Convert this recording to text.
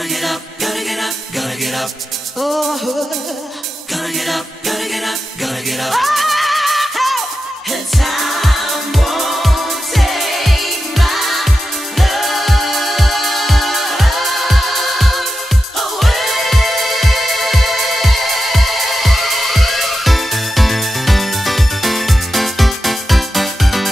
Gotta get up, gotta get up, gotta get up. Oh, gotta get up, gotta get up, gotta get up.